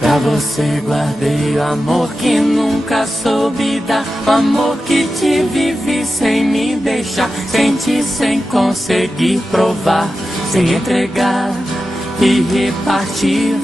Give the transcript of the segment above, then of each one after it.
Pra você guardei o amor que nunca soube dar. O amor que te vivi sem me deixar. Senti sem conseguir provar. Sem entregar e repartir.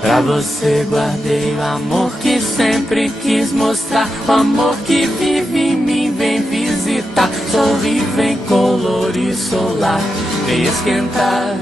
Pra você guardei o amor que sempre quis mostrar. O amor que vive em mim vem visitar Sorri, vem colorir solar Vem esquentar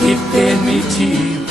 e permitir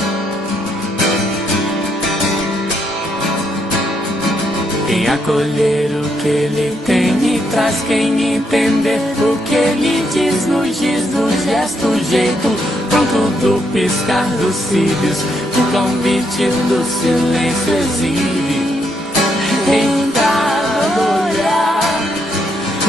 Quem acolher o que ele tem e traz quem entender o que ele diz no giz do gesto, jeito pronto do piscar dos cílios, o convite do silêncio exibe.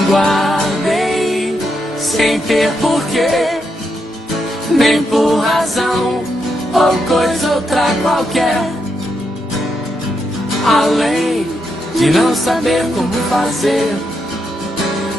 Guardei sem ter porquê, nem por razão ou coisa outra qualquer, além de não saber como fazer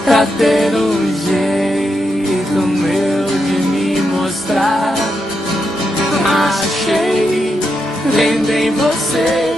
pra ter um jeito meu de me mostrar. Achei vendo em você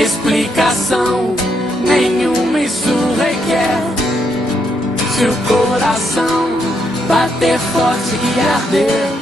explicação nenhuma isso. Se o coração bater forte e arder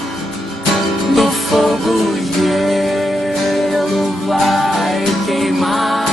no fogo gelo vai queimar.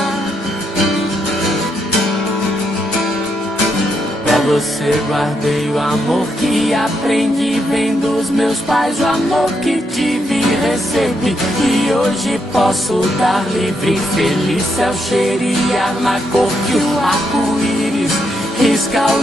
Pra você guardei o amor que aprendi vem dos meus pais, o amor que tive e recebi e hoje posso dar livre, feliz céu cheirar na cor que o arco-íris risca ao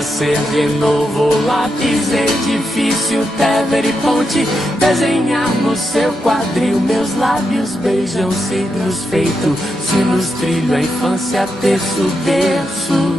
nascer de novo, lápis, edifício, tever e ponte. Desenhar no seu quadril, meus lábios beijam cedros feito. Sinos trilho, a infância terço, berço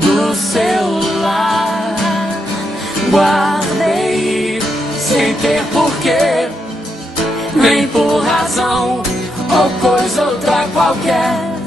do seu lar. Guardei sem ter porquê, nem por razão ou coisa outra qualquer.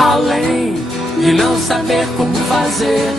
Além de não saber como fazer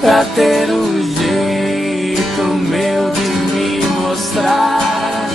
pra ter um jeito meu de me mostrar.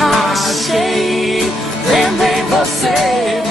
Achei em você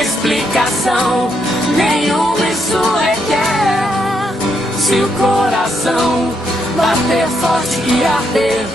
explicação nenhuma isso requer. Se o coração bater forte e arder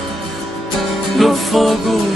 no fogo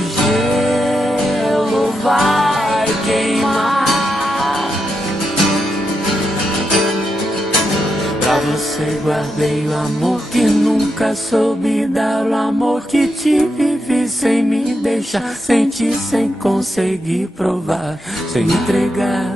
você guardei o amor que nunca soube dar O amor que te vivi sem me deixar Sentir sem conseguir provar Sem entregar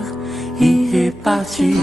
e repartir.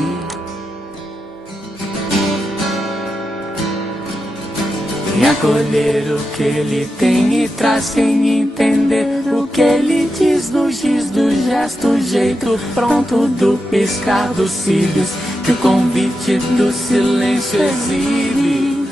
E acolher o que ele tem e traz sem entender o que ele diz no giz do gesto, jeito pronto do piscar dos cílios que o convite do silêncio exibe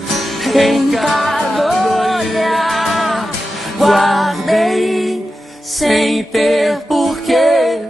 em cada olhar. Guardei sem ter porquê,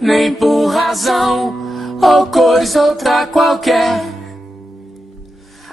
nem por razão ou coisa outra qualquer,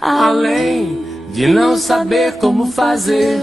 além de não saber como fazer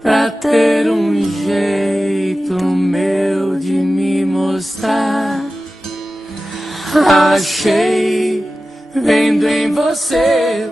pra ter um jeito meu de me mostrar. Achei vendo em você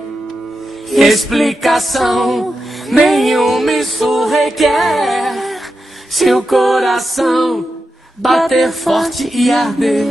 explicação nenhuma isso requer. Se o coração bater forte e arder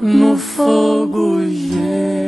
no fogo gelo.